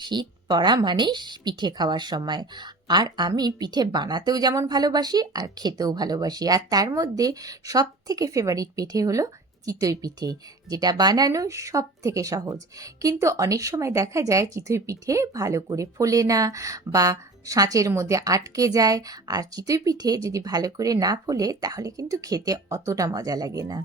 শীত পড়া মানেই পিঠে খাওয়ার সময়। আর আমি পিঠে বানাতেও যেমন ভালোবাসি আর খেতেও ভালোবাসি। আর তার মধ্যে সব থেকে ফেভারিট পিঠে হলো চিতই পিঠে, যেটা বানানো সব থেকে সহজ। কিন্তু অনেক সময় দেখা যায় চিতই পিঠে ভালো করে ফোলে না বা সাঁচের মধ্যে আটকে যায়। আর চিতই পিঠে যদি ভালো করে না ফোলে তাহলে কিন্তু খেতে অতটা মজা লাগে না।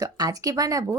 তো আজকে বানাবো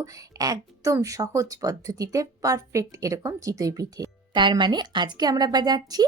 একদম সহজ পদ্ধতিতে পারফেক্ট এরকম চিতই পিঠে। তার মানে আজকে আমরা বাজাচ্ছি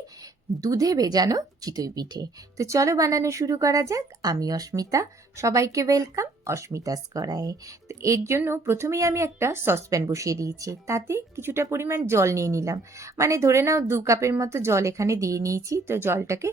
দুধে ভেজানো চিতই পিঠে। তো চলো বানানো শুরু করা যাক। আমি অস্মিতা, সবাইকে ওয়েলকাম অস্মিতাস করায় তো এর জন্য প্রথমেই আমি একটা সসপ্যান বসিয়ে দিয়েছি, তাতে কিছুটা পরিমাণ জল নিয়ে নিলাম। মানে ধরে নাও দু কাপের মতো জল এখানে দিয়ে নিয়েছি, তো জলটাকে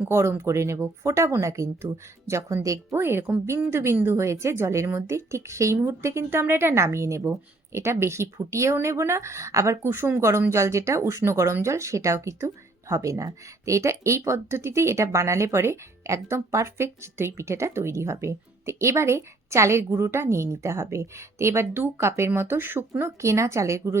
গরম করে নেব, ফোটাবো না কিন্তু। যখন দেখব এরকম বিন্দু বিন্দু হয়েছে জলের মধ্যে, ঠিক সেই মুহূর্তে কিন্তু আমরা এটা নামিয়ে নেব। এটা বেশি ফুটিয়েও নেব না। আবার কুসুম গরম জল যেটা, উষ্ণ গরম জল, সেটাও কিন্তু হবে না। তো এটা এই পদ্ধতিতেই এটা বানালে পরে একদম পারফেক্ট চিতই পিঠেটা তৈরি হবে। তো এবারে চালের গুঁড়োটা নিয়ে নিতে হবে। তো এবার দু কাপের মতো শুকনো কেনা চালের গুঁড়ো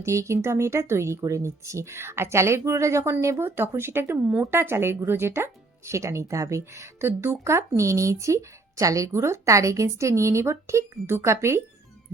দিয়ে কিন্তু আমি এটা তৈরি করে নিচ্ছি। আর চালের গুঁড়োটা যখন নেব, তখন সেটা একটু মোটা চালের গুঁড়ো যেটা, সেটা নিতে হবে। তো দু কাপ নিয়ে নিয়েছি চালের গুঁড়ো। তার এগেনস্টে নিয়ে নিব ঠিক দু কাপেই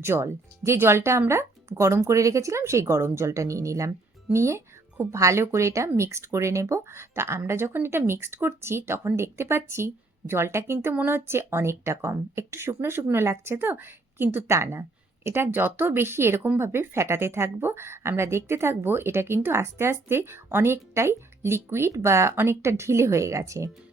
জল। যে জলটা আমরা গরম করে রেখেছিলাম, সেই গরম জলটা নিয়ে নিলাম। নিয়ে খুব ভালো করে এটা মিক্সড করে নেব। তা আমরা যখন এটা মিক্সড করছি, তখন দেখতে পাচ্ছি জলটা কিন্তু মনে হচ্ছে অনেকটা কম। একটু শুকনো শুকনো লাগছে তো, কিন্তু তা না। এটা যত বেশি এরকমভাবে ফেটাতে থাকব, আমরা দেখতে থাকব, এটা কিন্তু আস্তে আস্তে অনেকটাই লিকুইড বা অনেকটা ঢিলে হয়ে গেছে।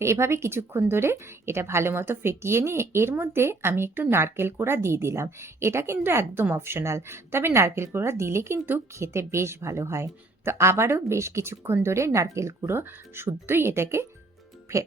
তো এভাবে কিছুক্ষণ ধরে এটা ভালো মতো ফেটিয়ে নিয়ে এর মধ্যে আমি একটু নারকেল কোড়া দিয়ে দিলাম। এটা কিন্তু একদম অপশনাল। তবে নারকেল কোড়া দিলে কিন্তু খেতে বেশ ভালো হয়। তো আবারও বেশ কিছুক্ষণ ধরে নারকেল কুড়ো শুদ্ধই এটাকে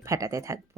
ফেটাতে থাকব।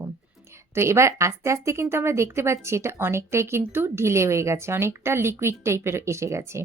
তো এবার আস্তে আস্তে কিন্তু আমরা দেখতে পাচ্ছি এটা অনেকটাই কিন্তু ঢিলে হয়ে গেছে, অনেকটা লিকুইড টাইপের এসে গেছে।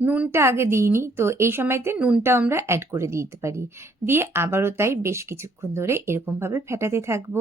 নুনটা আগে দিইনি। তো এই সময়তে নুনটা আমরা অ্যাড করে দিতে পারি। দিয়ে আবারও তাই বেশ কিছুক্ষণ ধরে এরকমভাবে ফেটাতে থাকব।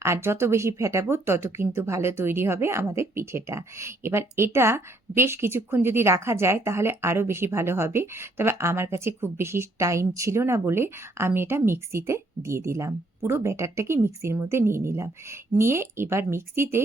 আর যত বেশি ফেটাবো, তত কিন্তু ভালো তৈরি হবে আমাদের পিঠেটা। এবার এটা বেশ কিছুক্ষণ যদি রাখা যায়, তাহলে আরও বেশি ভালো হবে। তবে আমার কাছে খুব বেশি টাইম ছিল না বলে আমি এটা মিক্সিতে দিয়ে দিলাম। পুরো ব্যাটারটাকে মিক্সির মধ্যে নিয়ে নিলাম। নিয়ে এবার মিক্সিতে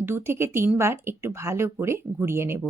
দু থেকে তিনবার একটু ভালো করে ঘুরিয়ে নেব।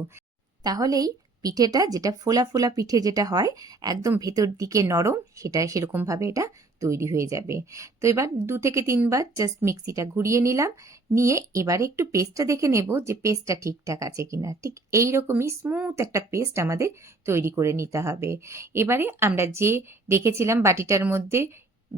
তাহলেই পিঠেটা, যেটা ফোলা ফোলা পিঠে যেটা হয়, একদম ভেতর দিকে নরম, সেটা সেরকমভাবে এটা তৈরি হয়ে যাবে। তো এবার দু থেকে তিনবার জাস্ট মিক্সিটা ঘুরিয়ে নিলাম, নিয়ে এবারে একটু পেস্টটা দেখে নেব যে পেস্টটা ঠিকঠাক আছে কিনা। ঠিক এই রকমই স্মুথ একটা পেস্ট আমাদের তৈরি করে নিতে হবে। এবারে আমরা যে রেখেছিলাম বাটিটার মধ্যে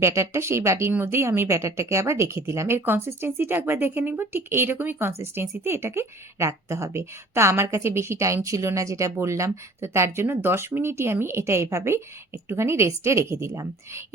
ব্যাটারটা সেই বাটির মধ্যেই আমি ব্যাটারটাকে আবার রেখে দিলাম। এর কনসিস্টেন্সিটা একবার দেখে নেব, ঠিক এইরকমই কনসিস্টেন্সিতে এটাকে রাখতে হবে। তো আমার কাছে বেশি টাইম ছিল না যেটা বললাম, তো তার জন্য দশ মিনিটই আমি এটা এভাবেই একটুখানি রেস্টে রেখে দিলাম।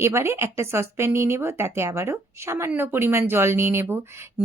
এবারে একটা সসপ্যান নিয়ে নেব, তাতে আবারও সামান্য পরিমাণ জল নিয়ে নেব,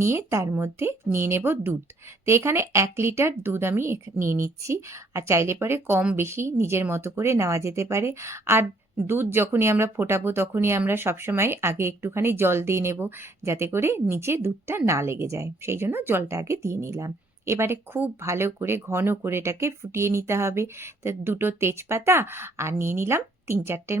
নিয়ে তার মধ্যে নিয়ে নেব দুধ। তো এখানে এক লিটার দুধ আমি নিয়ে নিচ্ছি, আর চাইলে পরে কম বেশি নিজের মতো করে নেওয়া যেতে পারে। আর দুধ যখনই আমরা ফোটাবো, তখনই আমরা সবসময় আগে একটুখানি জল দিয়ে নেব, যাতে করে নিচে দুধটা না লেগে যায়। সেই জন্য জলটা আগে দিয়ে নিলাম। এবারে খুব ভালো করে, ঘন করে এটাকে ফুটিয়ে নিতে হবে। তো দুটো তেজপাতা আর নিয়ে নিলাম তিন চারটের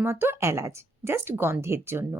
মতো এলাচ, জাস্ট গন্ধের জন্য।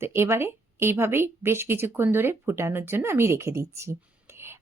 তো এবারে এইভাবেই বেশ কিছুক্ষণ ধরে ফুটানোর জন্য আমি রেখে দিচ্ছি।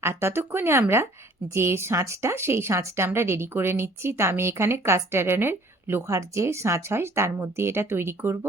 আর ততক্ষণে আমরা যে সাঁচটা সেই সাঁচটা আমরা রেডি করে নিচ্ছি। তা আমি এখানে কাস্টারনের লোহার যে সাঁচ হয় তার মধ্যে এটা তৈরি করব।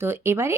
তো এবারে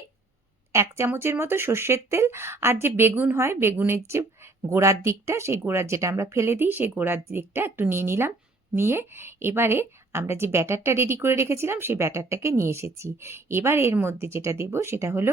এক চামচের মতো সর্ষের তেল আর যে বেগুন হয়, বেগুনের যে গোড়ার দিকটা, সেই গোড়ার যেটা আমরা ফেলে দিই, সেই গোড়ার দিকটা একটু নিয়ে নিলাম। নিয়ে এবারে আমরা যে ব্যাটারটা রেডি করে রেখেছিলাম, সেই ব্যাটারটাকে নিয়ে এসেছি। এবার এর মধ্যে যেটা দেব, সেটা হলো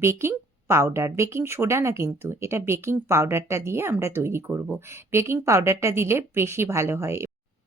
বেকিং পাউডার। বেকিং সোডা না কিন্তু, এটা বেকিং পাউডারটা দিয়ে আমরা তৈরি করব। বেকিং পাউডারটা দিলে বেশি ভালো হয়।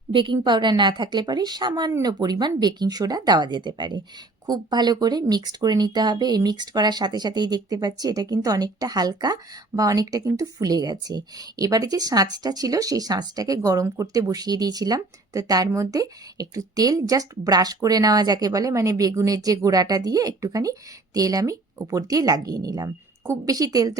বেকিং পাউডার না থাকলে পরে সামান্য পরিমাণ বেকিং সোডা দেওয়া যেতে পারে। খুব ভালো করে মিক্সড করে নিতে হবে। এই মিক্সড করার সাথে সাথেই দেখতে পাচ্ছি এটা কিন্তু অনেকটা হালকা বা অনেকটা কিন্তু ফুলে গেছে। এবারে যে সাঁচটা ছিল সেই সাঁচটাকে গরম করতে বসিয়ে দিয়েছিলাম। তো তার মধ্যে একটু তেল জাস্ট ব্রাশ করে নেওয়া যাকে বলে মানে বেগুনের যে গোড়াটা দিয়ে একটুখানি তেল আমি উপর দিয়ে লাগিয়ে নিলাম। খুব বেশি তেল তো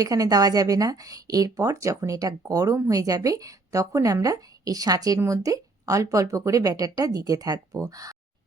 এখানে দেওয়া যাবে না। এরপর যখন এটা গরম হয়ে যাবে তখন আমরা এই সাঁচের মধ্যে অল্প অল্প করে ব্যাটারটা দিতে থাকব।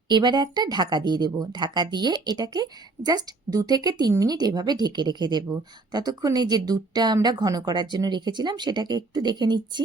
এবারে একটা ঢাকা দিয়ে দেব। ঢাকা দিয়ে এটাকে জাস্ট দু থেকে তিন মিনিট এভাবে ঢেকে রেখে দেব। ততক্ষণে যে দুধটা আমরা ঘন করার জন্য রেখেছিলাম, সেটাকে একটু দেখে নিচ্ছি।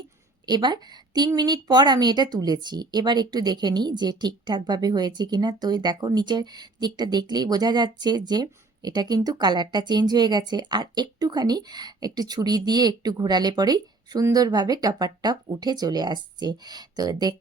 এবার তিন মিনিট পর আমি এটা তুলেছি। এবার একটু দেখে নিই যে ঠিকঠাকভাবে হয়েছে কিনা। তো দেখো, নিচের দিকটা দেখলেই বোঝা যাচ্ছে যে এটা কিন্তু কালারটা চেঞ্জ হয়ে গেছে। আর একটুখানি একটু ছুরি দিয়ে একটু ঘোরালে পরেই সুন্দরভাবে টপার টপ উঠে চলে আসছে। তো দেখ,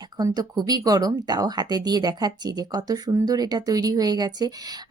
এখন তো খুবই গরম, তাও হাতে দিয়ে দেখাচ্ছি যে কত সুন্দর এটা তৈরি হয়ে গেছে।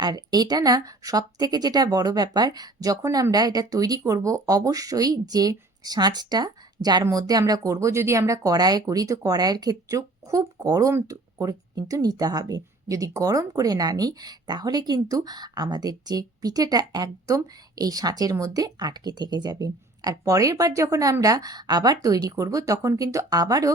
আর এটা না সব থেকে যেটা বড় ব্যাপার, যখন আমরা এটা তৈরি করব, অবশ্যই যে সাঁচটা যার মধ্যে আমরা করব, যদি আমরা কড়াইয়ে করি, তো কড়াইয়ের ক্ষেত্রেও খুব গরম করে কিন্তু নিতে হবে। যদি গরম করে না নিই, তাহলে কিন্তু আমাদের যে পিঠেটা একদম এই সাঁচের মধ্যে আটকে থেকে যাবে। আর পরের বার যখন আমরা আবার তৈরি করব, তখন কিন্তু আবারও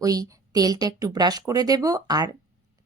ওই তেলটা একটু ব্রাশ করে দেব আর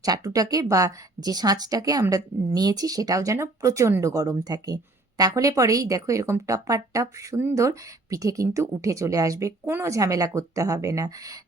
চাটুটাকে বা যে সাঁচটাকে আমরা নিয়েছি সেটাও যেন প্রচণ্ড গরম থাকে। তাহলে পরেই দেখো এরকম টপার টপ সুন্দর পিঠে কিন্তু উঠে চলে আসবে, কোনো ঝামেলা করতে হবে না।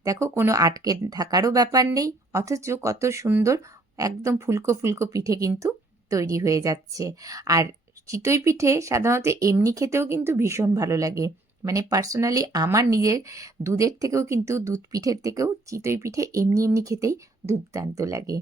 দেখো কোনো আটকে থাকারও ব্যাপার নেই, অথচ কত সুন্দর একদম ফুলকো ফুলকো পিঠে কিন্তু তৈরি হয়ে যাচ্ছে। আর চিতই পিঠে সাধারণত এমনি খেতেও কিন্তু ভীষণ ভালো লাগে। মানে পার্সোনালি আমার নিজের দুধের থেকেও কিন্তু দুধ পিঠের থেকেও চিতই পিঠে এমনি এমনি খেতেই দুর্দান্ত লাগে।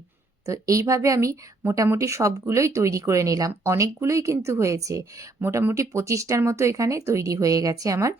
তো এইভাবে আমি মোটামুটি সবগুলোই তৈরি করে নিলাম। অনেকগুলোই কিন্তু হয়েছে। মোটামুটি পঁচিশটার মতো এখানে তৈরি হয়ে গেছে আমার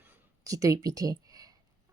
চিতই পিঠে।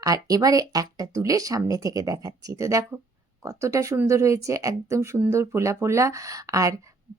আর এবারে একটা তুলে সামনে থেকে দেখাচ্ছি। তো দেখো কতটা সুন্দর হয়েছে, একদম সুন্দর ফোলা ফোলা। আর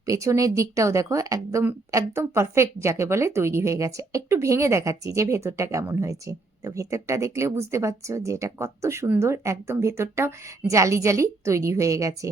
পেছনের দিকটাও দেখো একদম একদম পারফেক্ট যাকে বলে তৈরি হয়ে গেছে। একটু ভেঙে দেখাচ্ছি যে ভেতরটা কেমন হয়েছে। তো ভেতরটা দেখলেও বুঝতে পারছ যে এটা কত সুন্দর, একদম ভেতরটাও জালি জালি তৈরি হয়ে গেছে।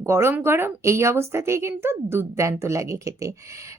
গরম গরম এই অবস্থাতেই কিন্তু দুর্দান্ত লাগে খেতে।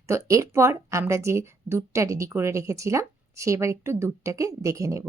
তো এরপর আমরা যে দুধটা রেডি করে রেখেছিলাম, সে এবার একটু দুধটাকে দেখে নেব।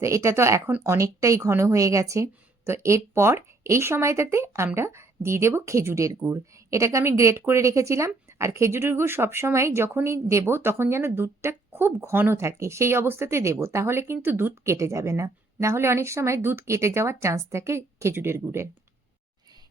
তো এটা তো এখন অনেকটাই ঘন হয়ে গেছে। তো এরপর এই সময়টাতে আমরা দিয়ে দেবো খেজুরের গুড়। এটাকে আমি গ্রেট করে রেখেছিলাম, আর খেজুরের গুড় সবসময় যখনই দেব তখন যেন দুধটা খুব ঘন থাকে, সেই অবস্থাতে দেব, তাহলে কিন্তু দুধ কেটে যাবে না। না হলে অনেক সময় দুধ কেটে যাওয়ার চান্স থাকে খেজুরের গুড়ের।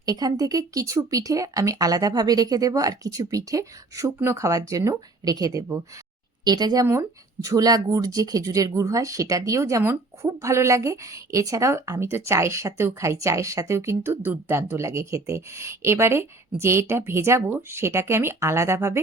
এখান থেকে কিছু পিঠে আমি আলাদাভাবে রেখে দেব, আর কিছু পিঠে শুকনো খাওয়ার জন্য রেখে দেব। এটা যেমন ঝোলা গুড় যে খেজুরের গুড় হয়, সেটা দিয়েও যেমন খুব ভালো লাগে। এছাড়াও আমি তো চায়ের সাথেও খাই, চায়ের সাথেও কিন্তু দুর্দান্ত লাগে খেতে। এবারে যেটা ভেজাবো, সেটাকে আমি আলাদাভাবে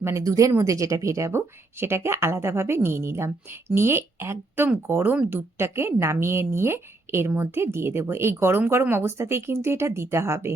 মানে দুধের মধ্যে যেটা ভেজাবো, সেটাকে আলাদাভাবে নিয়ে নিলাম। নিয়ে একদম গরম দুধটাকে নামিয়ে নিয়ে এর মধ্যে দিয়ে দেব। এই গরম গরম অবস্থাতেই কিন্তু এটা দিতে হবে।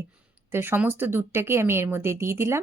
তো সমস্ত দুধটাকে আমি এর মধ্যে দিয়ে দিলাম।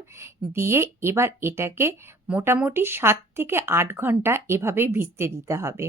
দিয়ে এবার এটাকে মোটামুটি সাত থেকে আট ঘণ্টা এভাবেই ভিজতে দিতে হবে।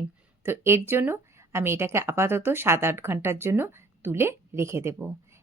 তো এর জন্য আমি এটাকে আপাতত সাত আট ঘণ্টার জন্য তুলে রেখে দেব।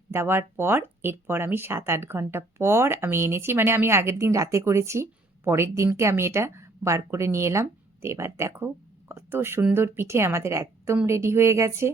দেওয়ার পর, এরপর আমি সাত আট ঘণ্টা পর আমি এনেছি মানে আমি আগের দিন রাতে করেছি, পরের দিনকে আমি এটা বার করে নিয়ে এলাম। তো এবার দেখো কত সুন্দর পিঠে আমাদের একদম রেডি হয়ে গেছে।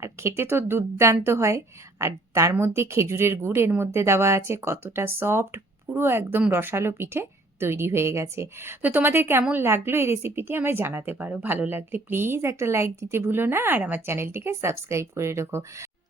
আর খেতে তো দুর্দান্ত হয়। আর তার মধ্যে খেজুরের গুড় এর মধ্যে দেওয়া আছে, কতটা সফট পুরো একদম রসালো পিঠে তৈরি হয়ে গেছে। তো তোমাদের কেমন লাগল এই রেসিপিটি আমায় জানাতে পারো। ভালো লাগলে প্লিজ একটা লাইক দিতে ভুলো না আর আমার চ্যানেলটিকে সাবস্ক্রাইব করে রেখো।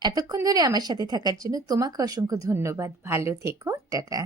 এতক্ষণ ধরে আমার সাথে থাকার জন্য তোমাকে অসংখ্য ধন্যবাদ। ভালো থেকো, টাটা।